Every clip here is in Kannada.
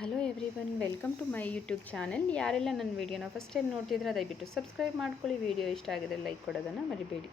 Hello everyone welcome to my YouTube channel ಯಾರೆಲ್ಲ ನನ್ನ ವೀಡಿಯೋನ ಫಸ್ಟ್ ಟೈಮ್ ನೋಡ್ತಿದ್ರೆ ದಯವಿಟ್ಟು ಸಬ್ಸ್ಕ್ರೈಬ್ ಮಾಡ್ಕೊಳ್ಳಿ. ವೀಡಿಯೋ ಇಷ್ಟ ಆಗಿದ್ರೆ ಲೈಕ್ ಕೊಡೋದನ್ನು ಮರಿಬೇಡಿ.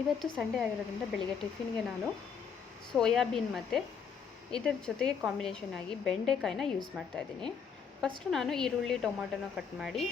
ಇವತ್ತು ಸಂಡೇ ಆಗಿರೋದ್ರಿಂದ ಬೆಳಿಗ್ಗೆ ಟಿಫಿನ್ಗೆ ನಾನು ಸೋಯಾಬೀನ್ ಮತ್ತು ಇದರ ಜೊತೆಗೆ ಕಾಂಬಿನೇಷನ್ ಆಗಿ ಬೆಂಡೆಕಾಯಿನ ಯೂಸ್ ಮಾಡ್ತಾ ಇದ್ದೀನಿ. ಫಸ್ಟು ನಾನು ಈರುಳ್ಳಿ ಟೊಮೊಟೊನ ಕಟ್ ಮಾಡಿ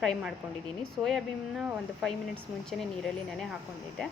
ಫ್ರೈ ಮಾಡ್ಕೊಂಡಿದ್ದೀನಿ. ಸೋಯಾಬೀನ್ನ ಒಂದು ಫೈವ್ ಮಿನಿಟ್ಸ್ ಮುಂಚೆನೇ ನೀರಲ್ಲಿ ನೆನೆ ಹಾಕ್ಕೊಂಡಿದ್ದೆ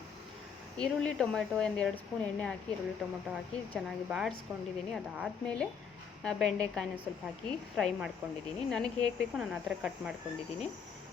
ಈರುಳ್ಳಿ ಟೊಮೆಟೊ ಒಂದು ಎರಡು ಸ್ಪೂನ್ ಎಣ್ಣೆ ಹಾಕಿ, ಈರುಳ್ಳಿ ಟೊಮೆಟೊ ಹಾಕಿ ಚೆನ್ನಾಗಿ ಬಾಡಿಸ್ಕೊಂಡಿದ್ದೀನಿ. ಅದಾದಮೇಲೆ ಬೆಂಡೆಕಾಯಿನ ಸ್ವಲ್ಪ ಹಾಕಿ ಫ್ರೈ ಮಾಡ್ಕೊಂಡಿದ್ದೀನಿ. ನನಗೆ ಹೇಗೆ ಬೇಕೋ ನಾನು ಆ ಥರ ಕಟ್ ಮಾಡ್ಕೊಂಡಿದ್ದೀನಿ.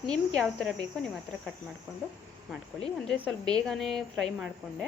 ನಿಮ್ಗೆ ಯಾವ ಥರ ಬೇಕೋ ನೀವು ಆ ಕಟ್ ಮಾಡಿಕೊಂಡು ಮಾಡ್ಕೊಳ್ಳಿ. ಅಂದರೆ ಸ್ವಲ್ಪ ಬೇಗನೆ ಫ್ರೈ ಮಾಡಿಕೊಂಡೆ.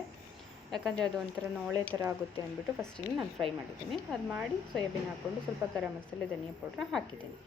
ಯಾಕಂದರೆ ಅದು ಒಂಥರ ನೋಳೆ ಥರ ಆಗುತ್ತೆ ಅಂದ್ಬಿಟ್ಟು ಫಸ್ಟಿಗೆ ನಾನು ಫ್ರೈ ಮಾಡಿದ್ದೀನಿ. ಅದು ಮಾಡಿ ಸೋಯಾಬೀನ್ ಹಾಕ್ಕೊಂಡು ಸ್ವಲ್ಪ ಗರಂ ಮಸಾಲೆ, ಧನಿಯಾ ಪೌಡ್ರ ಹಾಕಿದ್ದೀನಿ.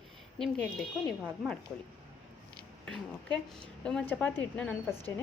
ನಿಮ್ಗೆ ಹೇಗೆ ಬೇಕೋ ನೀವು ಹಾಗೆ ಮಾಡ್ಕೊಳ್ಳಿ. ಓಕೆ? ಮತ್ತು ಚಪಾತಿ ಹಿಟ್ಟನ್ನ ನಾನು ಫಸ್ಟೇ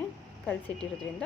ಕಲಸಿಟ್ಟಿರೋದ್ರಿಂದ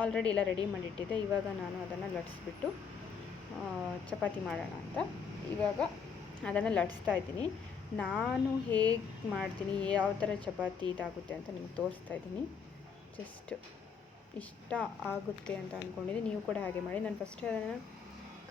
ಆಲ್ರೆಡಿ ಎಲ್ಲ ರೆಡಿ ಮಾಡಿಟ್ಟಿದ್ದೆ. ಇವಾಗ ನಾನು ಅದನ್ನು ಲಟ್ಸ್ಬಿಟ್ಟು ಚಪಾತಿ ಮಾಡೋಣ ಅಂತ. ಇವಾಗ ಅದನ್ನು ಲಟ್ಸ್ತಾ ಇದ್ದೀನಿ. ನಾನು ಹೇಗೆ ಮಾಡ್ತೀನಿ, ಯಾವ ಥರ ಚಪಾತಿ ಇದಾಗುತ್ತೆ ಅಂತ ನಿಮ್ಗೆ ತೋರಿಸ್ತಾ ಇದ್ದೀನಿ. ಜಸ್ಟ್ ಇಷ್ಟ ಆಗುತ್ತೆ ಅಂತ ಅಂದ್ಕೊಂಡಿದ್ದೀನಿ ನೀವು ಕೂಡ ಹಾಗೆ ಮಾಡಿ. ನಾನು ಫಸ್ಟ್ ಅದನ್ನು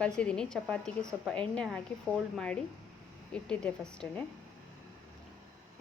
ಕಲಿಸಿದ್ದೀನಿ. ಚಪಾತಿಗೆ ಸ್ವಲ್ಪ ಎಣ್ಣೆ ಹಾಕಿ ಫೋಲ್ಡ್ ಮಾಡಿ ಇಟ್ಟಿದ್ದೆ ಫಸ್ಟೇ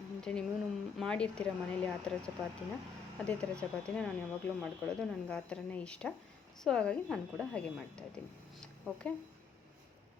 ಅಂದರೆ ನೀವು ಮಾಡಿರ್ತೀರ ಮನೇಲಿ ಆ ಥರ ಚಪಾತಿನ? ಅದೇ ಥರ ಚಪಾತಿನ ನಾನು ಯಾವಾಗಲೂ ಮಾಡ್ಕೊಳ್ಳೋದು ನನಗೆ ಆ ಥರನೇ ಇಷ್ಟ. ಸೊ ಹಾಗಾಗಿ ನಾನು ಕೂಡ ಹಾಗೆ ಮಾಡ್ತಾಯಿದ್ದೀನಿ ಓಕೆ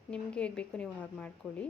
ನಿಮಗೆ ಹೇಗೆ ಬೇಕು ನೀವು ಹಾಗೆ ಮಾಡ್ಕೊಳ್ಳಿ.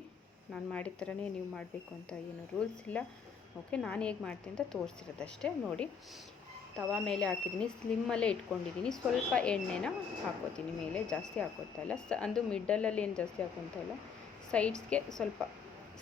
ನಾನು ಮಾಡಿದ ಥರನೇ ನೀವು ಮಾಡಬೇಕು ಅಂತ ಏನು ರೂಲ್ಸ್ ಇಲ್ಲ. ಓಕೆ ನಾನು ಹೇಗೆ ಮಾಡ್ತೀನಿ ಅಂತ ತೋರಿಸಿರೋದಷ್ಟೇ. ನೋಡಿ. ತವಾ ಮೇಲೆ ಹಾಕಿದ್ದೀನಿ. ಸ್ಲಿಮ್ಮಲ್ಲೇ ಇಟ್ಕೊಂಡಿದ್ದೀನಿ. ಸ್ವಲ್ಪ ಎಣ್ಣೆನ ಹಾಕೋತೀನಿ. ಮೇಲೆ ಜಾಸ್ತಿ ಹಾಕೋತಾ ಇಲ್ಲ. ಸ, ಅಂದು ಮಿಡ್ಡಲಲ್ಲಿ ಏನು ಜಾಸ್ತಿ ಹಾಕೊತಾ ಇಲ್ಲ. ಸೈಡ್ಸ್ಗೆ ಸ್ವಲ್ಪ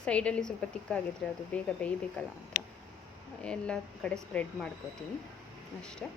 ಸೈಡಲ್ಲಿ ಸ್ವಲ್ಪ ತಿಕ್ಕಾಗಿದ್ರೆ ಅದು ಬೇಗ ಬೇಯಬೇಕಲ್ಲ ಅಂತ. ಎಲ್ಲ ಕಡೆ ಸ್ಪ್ರೆಡ್ ಮಾಡ್ಕೋತೀನಿ. ಅಷ್ಟೇ.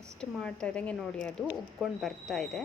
ಅಷ್ಟು ಮಾಡ್ತಾ ಇದ್ದಂಗೆ ನೋಡಿ, ಅದು ಉಬ್ಕೊಂಡು ಬರ್ತಾ ಇದೆ.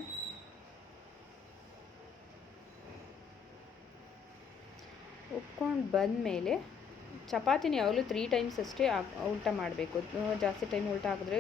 ಉಬ್ಕೊಂಡು ಬಂದಮೇಲೆ ಚಪಾತಿನ ಯಾವಾಗಲೂ ತ್ರೀ ಟೈಮ್ಸ್ ಅಷ್ಟೇ ಉಲ್ಟ ಮಾಡಬೇಕು. ಜಾಸ್ತಿ ಟೈಮ್ ಉಲ್ಟಾ ಹಾಕಿದ್ರೆ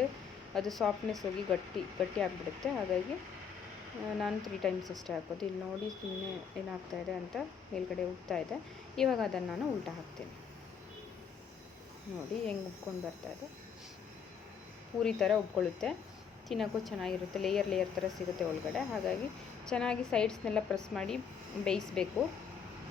ಅದು ಸಾಫ್ಟ್ನೆಸ್ ಹೋಗಿ ಗಟ್ಟಿ ಗಟ್ಟಿ ಆಗಿಬಿಡುತ್ತೆ. ಹಾಗಾಗಿ ನಾನು ತ್ರೀ ಟೈಮ್ಸ್ ಅಷ್ಟೇ ಹಾಕೋದು. ಇಲ್ಲಿ ನೋಡಿ ಸುಮ್ಮನೆ ಏನಾಗ್ತಾ ಇದೆ ಅಂತ ಮೇಲ್ಗಡೆ ಉಬ್ತಾ ಇದೆ. ಇವಾಗ ಅದನ್ನು ನಾನು ಉಲ್ಟಾ ಹಾಕ್ತೀನಿ. ನೋಡಿ ಹೆಂಗೆ ಉಬ್ಕೊಂಡು ಇದೆ. ಪೂರಿ ಥರ ಉಬ್ಕೊಳ್ಳುತ್ತೆ. ತಿನ್ನೋಕ್ಕೂ ಚೆನ್ನಾಗಿರುತ್ತೆ. ಲೇಯರ್ ಲೇಯರ್ ಥರ ಸಿಗುತ್ತೆ ಒಳಗಡೆ. ಹಾಗಾಗಿ ಚೆನ್ನಾಗಿ ಸೈಡ್ಸ್ನೆಲ್ಲ ಪ್ರೆಸ್ ಮಾಡಿ ಬೇಯಿಸಬೇಕು.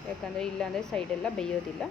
ಯಾಕಂದರೆ ಇಲ್ಲಾಂದರೆ ಸೈಡೆಲ್ಲ ಬೇಯೋದಿಲ್ಲ.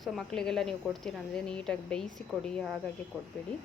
ಸೊ ಮಕ್ಕಳಿಗೆಲ್ಲ ನೀವು ಕೊಡ್ತೀರ ಅಂದರೆ ನೀಟಾಗಿ ಬೇಯಿಸಿ ಕೊಡಿ, ಹಾಗಾಗಿ ಕೊಡಬೇಡಿ.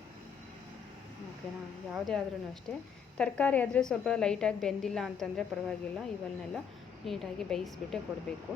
ಓಕೆನಾ? ಯಾವುದೇ ಆದ್ರೂ ಅಷ್ಟೇ. ತರಕಾರಿ ಆದರೆ ಸ್ವಲ್ಪ ಲೈಟಾಗಿ ಬೆಂದಿಲ್ಲ ಅಂತಂದರೆ ಪರವಾಗಿಲ್ಲ. ಇವನ್ನೆಲ್ಲ ನೀಟಾಗಿ ಬೇಯಿಸ್ಬಿಟ್ಟೆ ಕೊಡಬೇಕು.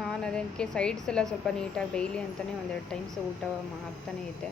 ನಾನು ಅದಕ್ಕೆ ಸೈಡ್ಸ್ ಎಲ್ಲ ಸ್ವಲ್ಪ ನೀಟಾಗಿ ಬೇಯಲಿ ಅಂತಲೇ ಒಂದೆರಡು ಟೈಮ್ಸ್ ಊಟ ಹಾಕ್ತಾನೆ ಇದ್ದೆ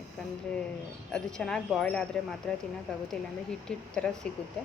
ಯಾಕಂದರೆ ಅದು ಚೆನ್ನಾಗಿ ಬಾಯ್ಲ್ ಆದರೆ ಮಾತ್ರ ತಿನ್ನೋಕ್ಕಾಗುತ್ತೆ ಇಲ್ಲಾಂದರೆ ಹಿಟ್ಟು ಹಿಟ್ಟು ಥರ ಸಿಗುತ್ತೆ.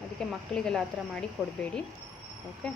ಅದಕ್ಕೆ ಮಕ್ಕಳಿಗೆಲ್ಲ ಆ ಥರ ಮಾಡಿ ಕೊಡಬೇಡಿ. ಓಕೆ?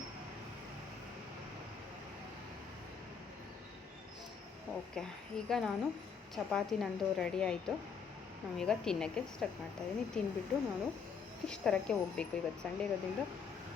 ಓಕೆ. ಈಗ ನಾನು ಚಪಾತಿ ನಂದು ರೆಡಿ ಆಯಿತು. ನಾವೀಗ ತಿನ್ನೋಕ್ಕೆ ಸ್ಟಾರ್ಟ್ ಮಾಡ್ತಾಯಿದ್ದೀನಿ ತಿಂದುಬಿಟ್ಟು ನಾನು ಫಿಶ್ ತರೋಕ್ಕೆ ಹೋಗಬೇಕು. ಇವತ್ತು ಸಂಡೇ ಇರೋದ್ರಿಂದ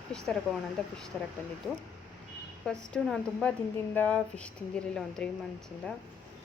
ಫಿಶ್ ತರಕ್ಕೆ ಹೋಗೋಣ ಅಂತ ಫಿಶ್ ತರಕ್ಕೆ ಬಂದಿದ್ದು. ಫಸ್ಟು ನಾನು ತುಂಬ ದಿನದಿಂದ ಫಿಶ್ ತಿಂದಿರಲಿಲ್ಲ, ಒಂದು ತ್ರೀ ಮಂತ್ಸಿಂದ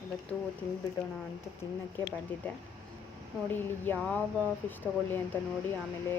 ಇವತ್ತು ತಿಂದುಬಿಡೋಣ ಅಂತ ತಿನ್ನೋಕ್ಕೆ ಬಂದಿದ್ದೆ. ನೋಡಿ, ಇಲ್ಲಿ ಯಾವ ಫಿಶ್ ತೊಗೊಳ್ಳಿ ಅಂತ ನೋಡಿ, ಆಮೇಲೆ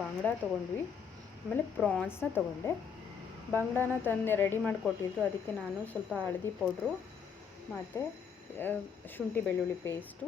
ಬಾಂಗ್ಡ ತೊಗೊಂಡ್ವಿ. ಆಮೇಲೆ ಪ್ರಾನ್ಸ್ನ ತೊಗೊಂಡೆ. ಬಾಂಗ್ಡಾನ ತಂದು ರೆಡಿ ಮಾಡಿಕೊಟ್ಟಿದ್ರು ಅದಕ್ಕೆ ನಾನು ಸ್ವಲ್ಪ ಹಳದಿ ಪೌಡ್ರು ಮತ್ತು ಶುಂಠಿ ಬೆಳ್ಳುಳ್ಳಿ ಪೇಸ್ಟು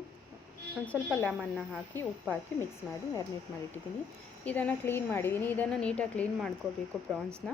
ಒಂದು ಸ್ವಲ್ಪ ಲೆಮನ್ನ ಹಾಕಿ, ಉಪ್ಪು ಹಾಕಿ ಮಿಕ್ಸ್ ಮಾಡಿ ಮ್ಯಾರಿನೇಟ್ ಮಾಡಿಟ್ಟಿದ್ದೀನಿ. ಇದನ್ನು ಕ್ಲೀನ್ ಮಾಡಿದ್ದೀನಿ. ಇದನ್ನು ನೀಟಾಗಿ ಕ್ಲೀನ್ ಮಾಡ್ಕೋಬೇಕು ಪ್ರಾನ್ಸ್ನ.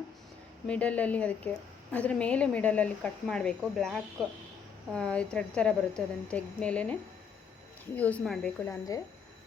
ಮಿಡಲಲ್ಲಿ ಅದಕ್ಕೆ, ಅದರ ಮೇಲೆ ಮಿಡಲಲ್ಲಿ ಕಟ್ ಮಾಡಬೇಕು. ಬ್ಲ್ಯಾಕ್ ಥ್ರೆಡ್ ಥರ ಬರುತ್ತೆ. ಅದನ್ನು ತೆಗೆದ ಮೇಲೇ ಯೂಸ್ ಮಾಡಬೇಕು. ಇಲ್ಲಾಂದರೆ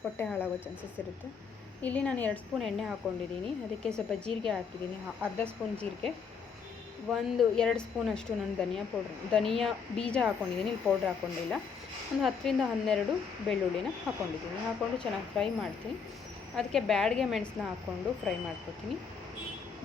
ಹೊಟ್ಟೆ ಹಾಳಾಗೋ ಚಾನ್ಸಸ್ ಇರುತ್ತೆ. ಇಲ್ಲಿ ನಾನು ಎರಡು ಸ್ಪೂನ್ ಎಣ್ಣೆ ಹಾಕ್ಕೊಂಡಿದ್ದೀನಿ. ಅದಕ್ಕೆ ಸ್ವಲ್ಪ ಜೀರಿಗೆ ಹಾಕಿದ್ದೀನಿ. ಅರ್ಧ ಸ್ಪೂನ್ ಜೀರಿಗೆ, ಒಂದು, ಎರಡು ಸ್ಪೂನ್ ಅಷ್ಟು ನಾನು ಧನಿಯಾ ಪೌಡ್ರ್, ಧನಿಯಾ ಬೀಜ ಹಾಕ್ಕೊಂಡಿದ್ದೀನಿ. ಇಲ್ಲಿ ಪೌಡ್ರ್ ಹಾಕ್ಕೊಂಡಿಲ್ಲ. ಒಂದು ಹತ್ತರಿಂದ ಹನ್ನೆರಡು ಬೆಳ್ಳುಳ್ಳಿನ ಹಾಕ್ಕೊಂಡಿದ್ದೀನಿ. ಹಾಕ್ಕೊಂಡು ಚೆನ್ನಾಗಿ ಫ್ರೈ ಮಾಡ್ತೀನಿ. ಅದಕ್ಕೆ ಬ್ಯಾಡಿಗೆ ಮೆಣಸನ್ನ ಹಾಕ್ಕೊಂಡು ಫ್ರೈ ಮಾಡ್ಕೊತೀನಿ.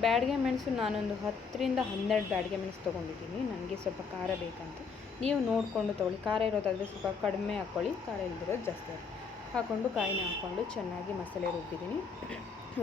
ಬ್ಯಾಡಿಗೆ ಮೆಣಸು ನಾನೊಂದು ಹತ್ತರಿಂದ ಹನ್ನೆರಡು ಬ್ಯಾಡಿಗೆ ಮೆಣಸು ತೊಗೊಂಡಿದ್ದೀನಿ. ನನಗೆ ಸ್ವಲ್ಪ ಖಾರ ಬೇಕಂತ. ನೀವು ನೋಡಿಕೊಂಡು ತೊಗೊಳ್ಳಿ. ಖಾರ ಇರೋದಾದರೆ ಸ್ವಲ್ಪ ಕಡಿಮೆ ಹಾಕ್ಕೊಳ್ಳಿ. ಖಾರ ಇಲ್ಲದಿರೋದು ಜಾಸ್ತಿ ಹಾಕಿ ಹಾಕ್ಕೊಂಡು ಕಾಯಿನ ಹಾಕ್ಕೊಂಡು ಚೆನ್ನಾಗಿ ಮಸಾಲೆ ರುಬ್ಬಿದ್ದೀನಿ.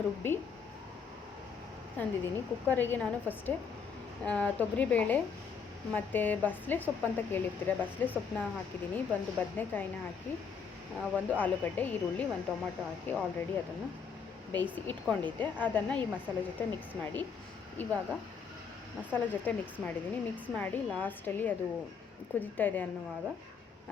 ರುಬ್ಬಿ ತಂದಿದ್ದೀನಿ. ಕುಕ್ಕರಿಗೆ ನಾನು ಫಸ್ಟೇ ತೊಗರಿಬೇಳೆ ಮತ್ತು ಬಸಳೆ ಸೊಪ್ಪು ಅಂತ ಕೇಳಿರ್ತೀರ? ಬಸಳೆ ಸೊಪ್ಪನ್ನ ಹಾಕಿದ್ದೀನಿ. ಒಂದು ಬದನೆಕಾಯಿನ ಹಾಕಿ ಒಂದು ಆಲೂಗಡ್ಡೆ, ಈರುಳ್ಳಿ, ಒಂದು ಟೊಮಾಟೊ ಹಾಕಿ ಆಲ್ರೆಡಿ ಅದನ್ನು ಬೇಯಿಸಿ ಇಟ್ಕೊಂಡಿದ್ದೆ. ಅದನ್ನು ಈ ಮಸಾಲೆ ಜೊತೆ ಮಿಕ್ಸ್ ಮಾಡಿ. ಇವಾಗ ಮಸಾಲೆ ಜೊತೆ ಮಿಕ್ಸ್ ಮಾಡಿದ್ದೀನಿ. ಮಿಕ್ಸ್ ಮಾಡಿ ಲಾಸ್ಟಲ್ಲಿ ಅದು ಕುದೀತಾ ಇದೆ ಅನ್ನುವಾಗ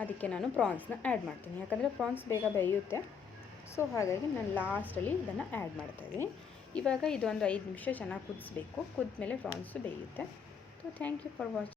ಅದಕ್ಕೆ ನಾನು ಪ್ರಾನ್ಸ್ನ ಆ್ಯಡ್ ಮಾಡ್ತೀನಿ. ಯಾಕಂದರೆ ಪ್ರಾನ್ಸ್ ಬೇಗ ಬೇಯುತ್ತೆ. ಸೊ ಹಾಗಾಗಿ ನಾನು ಲಾಸ್ಟಲ್ಲಿ ಇದನ್ನು ಆ್ಯಡ್ ಮಾಡ್ತಾಯಿದ್ದೀನಿ ಇವಾಗ ಇದೊಂದು ಐದು ನಿಮಿಷ ಚೆನ್ನಾಗಿ ಕುದಿಸ್ಬೇಕು. ಕುದ್ಮೇಲೆ ಪ್ರಾನ್ಸು ಬೇಯುತ್ತೆ. So thank you for watching